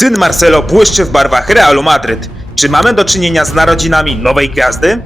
Syn Marcelo błyszczy w barwach Realu Madryt. Czy mamy do czynienia z narodzinami nowej gwiazdy?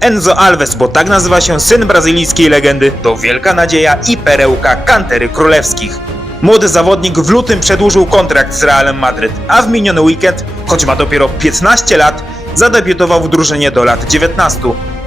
Enzo Alves, bo tak nazywa się syn brazylijskiej legendy, to wielka nadzieja i perełka kantery królewskich. Młody zawodnik w lutym przedłużył kontrakt z Realem Madryt, a w miniony weekend, choć ma dopiero 15 lat, zadebiutował w drużynie do lat 19,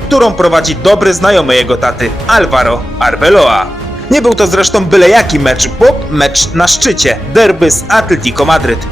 którą prowadzi dobry znajomy jego taty Alvaro Arbeloa. Nie był to zresztą byle jaki mecz, bo mecz na szczycie, derby z Atletico Madryt.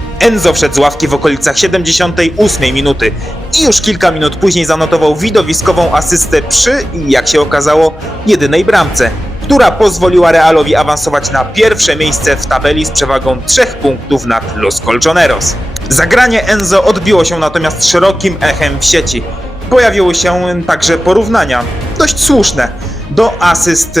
Enzo wszedł z ławki w okolicach 78 minuty i już kilka minut później zanotował widowiskową asystę przy, jak się okazało, jedynej bramce, która pozwoliła Realowi awansować na pierwsze miejsce w tabeli z przewagą 3 punktów nad Los Colchoneros. Zagranie Enzo odbiło się natomiast szerokim echem w sieci. Pojawiły się także porównania, dość słuszne, do asyst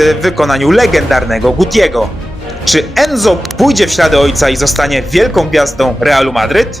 w wykonaniu legendarnego Gutiego. Czy Enzo pójdzie w ślady ojca i zostanie wielką gwiazdą Realu Madryt?